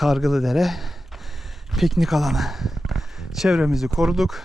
Kargılıdere piknik alanı. Çevremizi koruduk.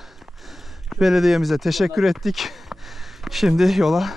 Belediyemize teşekkür ettik. Şimdi yola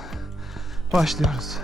başlıyoruz.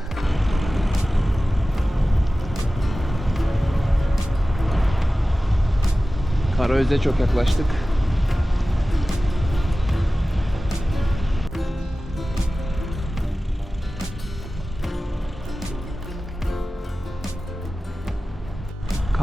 Karaöz'e çok yaklaştık.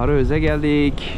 Karaöz'e geldik.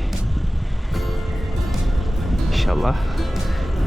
İnşallah.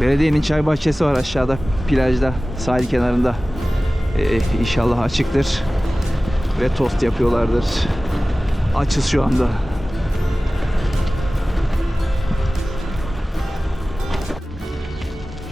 Belediyenin çay bahçesi var aşağıda plajda sahil kenarında. Ee, inşallah açıktır. Ve tost yapıyorlardır. Açız şu anda.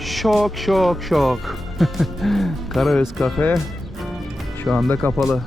Şok şok şok. Karaöz kafe şu anda kapalı.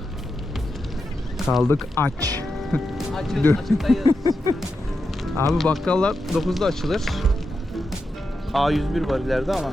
Kaldık aç. Dur. Abi bakkallar 9'da açılır. A101 var ileride ama.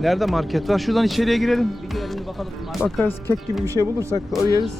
Nerede market var? Şuradan içeriye girelim. Bir girelim bakalım. Bakarız kek gibi bir şey bulursak oraya yeriz.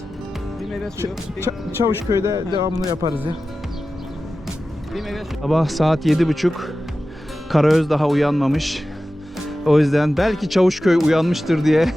Bir meyve suyu. bir- Ça- Çavuşköy'de devamını yaparız ya. Bir meyve suyu. Sabah saat yedi buçuk. Karaöz daha uyanmamış. O yüzden belki Çavuşköy uyanmıştır diye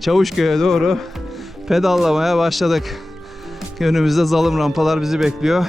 Çavuşköy'e doğru pedallamaya başladık. Önümüzde zalım rampalar bizi bekliyor.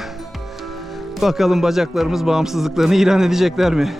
Bakalım bacaklarımız bağımsızlıklarını ilan edecekler mi?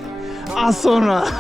Az sonra.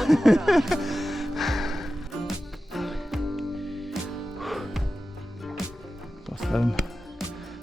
Dostlarım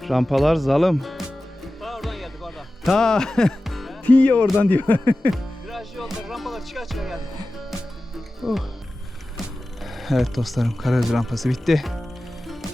rampalar zalım. Ta oradan geldik oradan. Ta Tiye oradan diyor. Viraj yolda rampalar çıkar çıkar geldik. evet dostlarım Karagöz rampası bitti.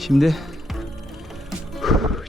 Şimdi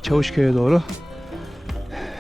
Çavuşköy'e doğru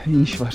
iniş var.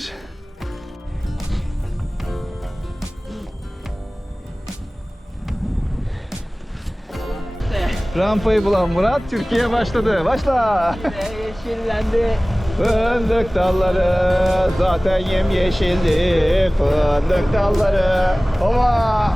Rampayı bulan Murat Türkiye başladı. Başla. Yeşillendi. Fındık dalları zaten yem yeşildi. Fındık dalları. Hova.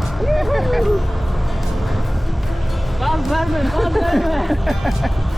Gaz verme gaz verme.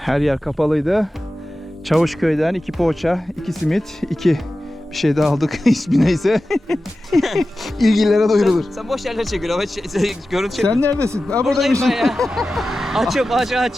Her yer kapalıydı. Çavuşköy'den iki poğaça, iki simit, iki bir şey daha aldık. İsmi neyse. İlgililere doyurulur. Sen boş yerler çekiyorsun ama şey, şey, görüntü çekiyorsun. Sen neredesin? Ha Buradayım ben ya. Açıyorum aç aç.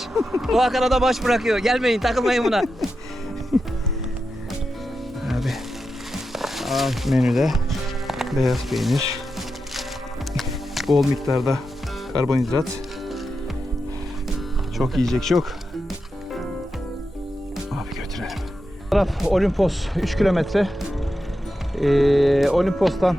Bu Ankara'da baş bırakıyor. Gelmeyin takılmayın buna. Abi. Al menüde beyaz peynir. Bol miktarda karbonhidrat. Çok yiyecek çok. Taraf Olimpos 3 kilometre. Ee, Olimpos'tan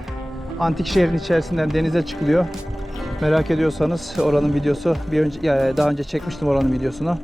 antik şehrin içerisinden denize çıkılıyor. Merak ediyorsanız oranın videosu bir önce daha önce çekmiştim oranın videosunu.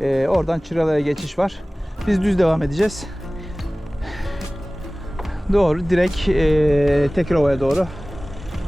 Ee, oradan Çıralı'ya geçiş var. Biz düz devam edeceğiz. Doğru direkt eee Tekirova'ya doğru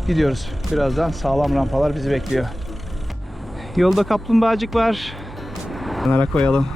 gidiyoruz. Birazdan sağlam rampalar bizi bekliyor. Yolda kaplumbağacık var. Kenara koyalım.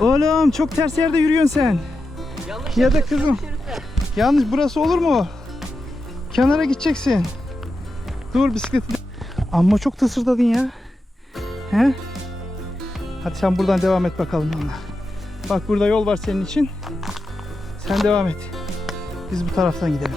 Oğlum çok ters yerde yürüyorsun sen. Yanlış Ya da kızım. Yanlış burası olur mu? Kenara gideceksin. Dur bisikleti. Amma çok tısırdadın ya. He? Hadi sen buradan devam et bakalım bana. Bak burada yol var senin için. Sen devam et. Biz bu taraftan gidelim.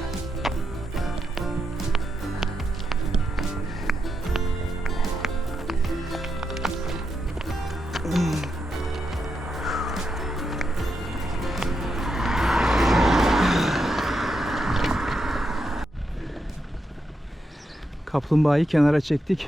Kaplumbağayı kenara çektik.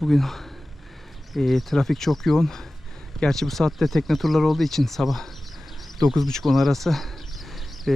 Bugün e, trafik çok yoğun. Gerçi bu saatte tekne turları olduğu için sabah 9.30-10 arası e,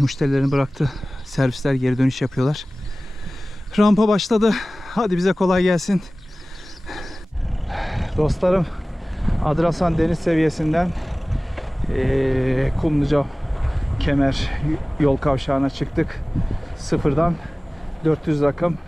müşterilerin bıraktı. Servisler geri dönüş yapıyorlar. Rampa başladı. Hadi bize kolay gelsin. Dostlarım Adrasan deniz seviyesinden e, Kumluca Kemer yol kavşağına çıktık. Sıfırdan 400 rakım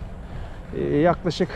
yaklaşık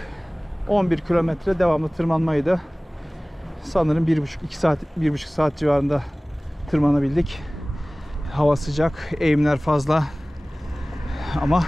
11 kilometre devamlı tırmanmaydı. Sanırım 1,5-2 saat 1,5 saat civarında tırmanabildik. Hava sıcak, eğimler fazla. Ama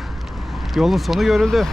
Yolun sonu görüldü.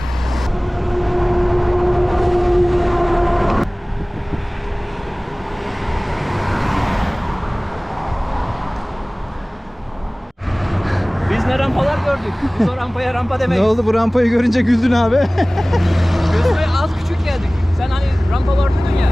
Biz ne rampalar gördük. Biz o rampaya rampa Ne demeyiz. oldu bu rampayı görünce güldün abi? Gözüme az küçük geldik. Sen hani rampalar dedin ya.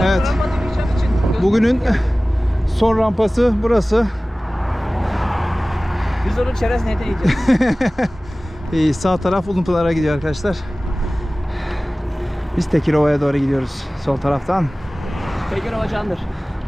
Ben Evet. Rampa demeyeceğim için. gözüme Bugünün son rampası burası. Biz onun çerez neydi yiyeceğiz. Ee, sağ taraf Ulupınar'a gidiyor arkadaşlar. Biz Tekirova'ya doğru gidiyoruz sol taraftan. Pekin Havacan'dır.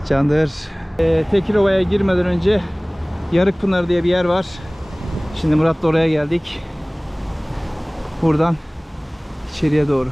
Candır. Ee, Tekirova'ya girmeden önce Yarıkpınar diye bir yer var. Şimdi Murat'la oraya geldik. Buradan içeriye doğru.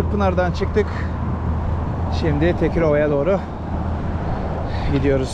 Yarıkpınar'dan çıktık. Şimdi Tekirova'ya doğru gidiyoruz.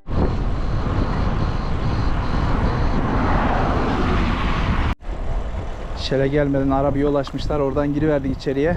Şele gelmeden araba yol açmışlar. Oradan giriverdik içeriye.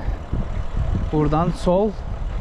Buradan sol,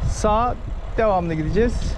sağ devamlı gideceğiz.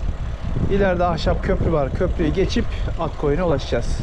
İleride ahşap köprü var. Köprüyü geçip Atkoyun'a ulaşacağız.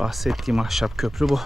Bahsettiğim ahşap köprü bu.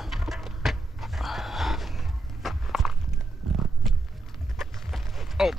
Hop.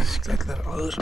Bisikletler ağır.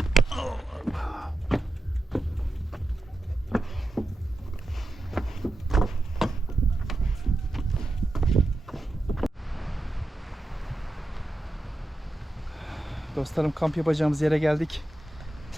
Dostlarım kamp yapacağımız yere geldik.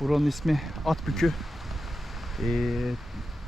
Buranın ismi Atbükü. Ee,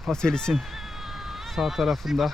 Faselis'in sağ tarafında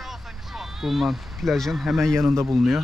bulunan plajın hemen yanında bulunuyor.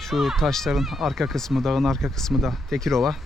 Şu taşların arka kısmı, dağın arka kısmı da Tekirova.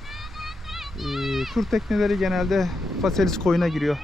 Ee, tur tekneleri genelde Faselis koyuna giriyor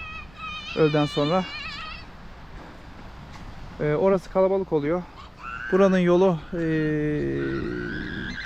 öğleden sonra. Ee, orası kalabalık oluyor. Buranın yolu ee,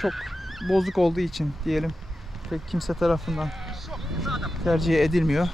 çok bozuk olduğu için diyelim pek kimse tarafından tercih edilmiyor.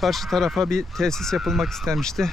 Karşı tarafa bir tesis yapılmak istenmişti.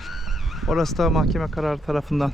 Orası da mahkeme kararı tarafından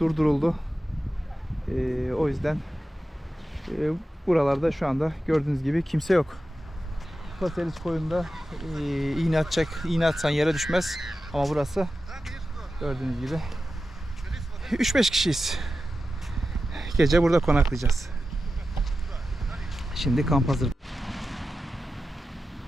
durduruldu. Ee, o yüzden e, buralarda şu anda gördüğünüz gibi kimse yok. Faselis koyunda e, iğne atacak, iğne atsan yere düşmez. Ama burası gördüğünüz gibi 3-5 kişiyiz. Gece burada konaklayacağız. Şimdi kamp hazır.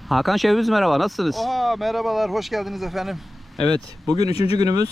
Hakan Şevimiz merhaba. Nasılsınız? Oha merhabalar, hoş geldiniz efendim. Evet. Bugün üçüncü günümüz.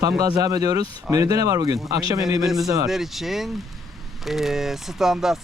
Tam gaz devam ediyoruz. Menüde ne var bugün? Akşam yemeği menümüzde var. Sizler için eee standart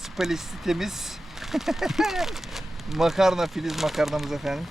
sitemiz makarna filiz makarnamız efendim.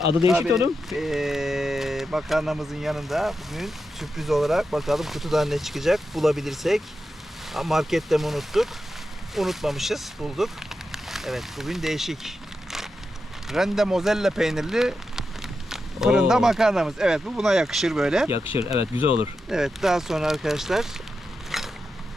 Adı değişik Tabii, onun. eee, makarnamızın yanında bugün sürpriz olarak bakalım kutudan ne çıkacak bulabilirsek. Markette mi unuttuk? Unutmamışız, bulduk. Evet, bugün değişik. Rende mozella peynirli fırında Oo. makarnamız. Evet, bu buna yakışır böyle. Yakışır. Evet güzel olur. Evet daha sonra arkadaşlar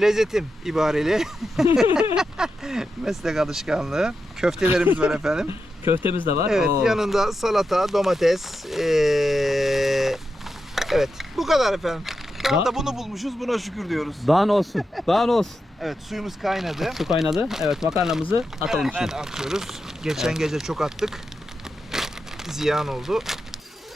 lezzetim ibareli meslek alışkanlığı köftelerimiz var efendim. Köftemiz de var. Evet Oo. yanında salata, domates. ee, evet bu kadar efendim. Daha Da- bunu bulmuşuz buna şükür diyoruz. Daha ne olsun? Daha ne olsun? Evet suyumuz kaynadı. Su kaynadı. Evet makarnamızı atalım Hemen içine. atıyoruz. Geçen gece çok attık. Ziyan oldu.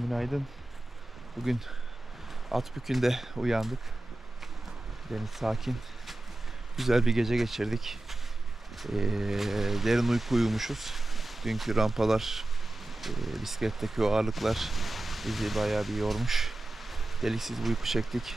Günaydın. Bugün Atbükü'nde uyandık. Deniz sakin. Güzel bir gece geçirdik. Ee, derin uyku uyumuşuz. Dünkü rampalar, e, bisikletteki o ağırlıklar bizi bayağı bir yormuş. Deliksiz bir uyku çektik.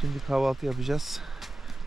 Şimdi kahvaltı yapacağız.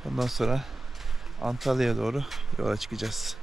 Ondan sonra Antalya'ya doğru yola çıkacağız.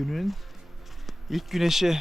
Günün ilk güneşi.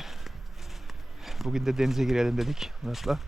Bugün de denize girelim dedik Murat'la.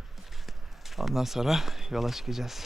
Ondan sonra yola çıkacağız.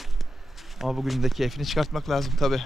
Ama bugünün de keyfini çıkartmak lazım tabi.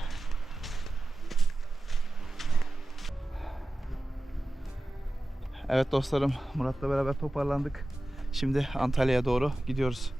Evet dostlarım Murat'la beraber toparlandık. Şimdi Antalya'ya doğru gidiyoruz.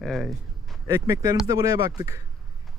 Hey. Ekmeklerimizi de buraya baktık.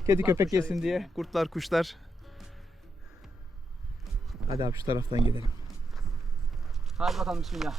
Kedi köpek yesin diye. Kurtlar kuşlar. Hadi abi şu taraftan gidelim. Hadi bakalım bismillah.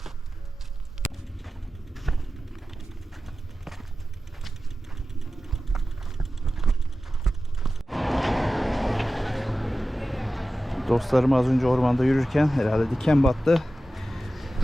Dostlarım az önce ormanda yürürken herhalde diken battı.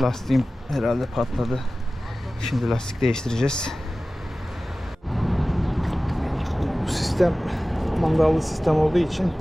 Lastiğim herhalde patladı. Şimdi lastik değiştireceğiz. Bu sistem mandallı sistem olduğu için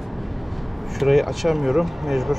şurayı açamıyorum. Mecbur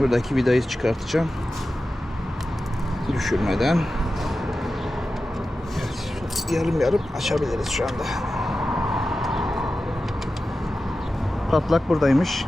buradaki vidayı çıkartacağım. Düşürmeden. Evet, yarım yarım açabiliriz şu anda. Patlak buradaymış.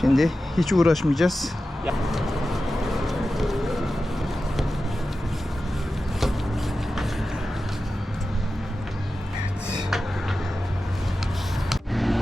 Şimdi hiç uğraşmayacağız.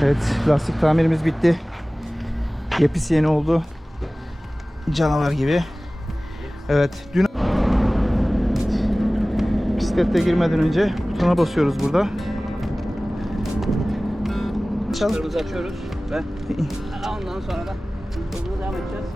Evet, lastik tamirimiz bitti. Yepis yeni oldu. Canavar gibi. Evet, dün bisiklette girmeden önce butona basıyoruz burada. Çal. Kırmızı açıyoruz ve ondan sonra da yoluna devam edeceğiz.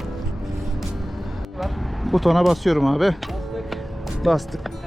Butona basıyorum abi. Bastık. Bastık.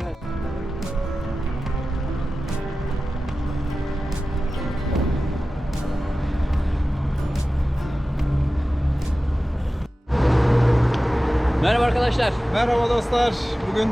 Merhaba arkadaşlar. Merhaba dostlar. Bugün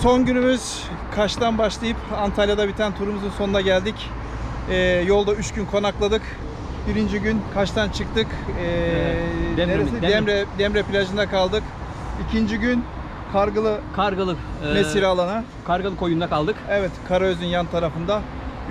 son günümüz. Kaş'tan başlayıp Antalya'da biten turumuzun sonuna geldik. Ee, yolda 3 gün konakladık. Birinci gün Kaş'tan çıktık. Ee, Demre neresi? Demre. Demre, Demre plajında kaldık. İkinci gün Kargılı Kargalı e, Mesire alana. Kargalı koyunda kaldık. Evet, Karaöz'ün yan tarafında.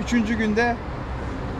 Üçüncü günde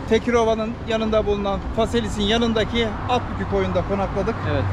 Tekirova'nın yanında bulunan Faselis'in yanındaki Atbükü koyunda konakladık. Evet.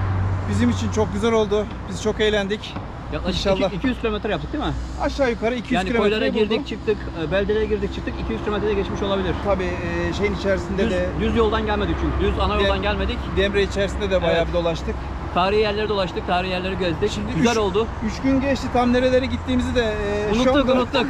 Bizim için çok güzel oldu. Biz çok eğlendik. Yaklaşık İnşallah. iki- 200 kilometre yaptık değil mi? Aşağı yukarı 200 yani koylara girdik buldu. çıktık, e, beldelere girdik çıktık 200 kilometrede geçmiş olabilir. Tabii e, şeyin içerisinde Düz, de düz yoldan gelmedik çünkü. Düz ana yoldan Dem- gelmedik. Demre içerisinde de bayağı Evet. bir dolaştık. Tarihi yerleri dolaştık, tarihi yerleri gezdik. Şimdi Güzel üç- oldu. 3 gün geçti tam nerelere gittiğimizi de e, Unuttuk, anda unuttuk.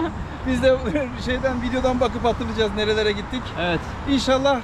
biz de şeyden videodan bakıp hatırlayacağız nerelere gittik. evet. İnşallah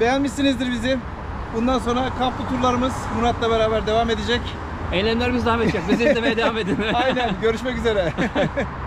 beğenmişsinizdir bizi. Bundan sonra kamplı turlarımız Murat'la beraber devam edecek. Eğlenmelerimiz devam edecek. Bizi izlemeye devam edin. Aynen görüşmek üzere.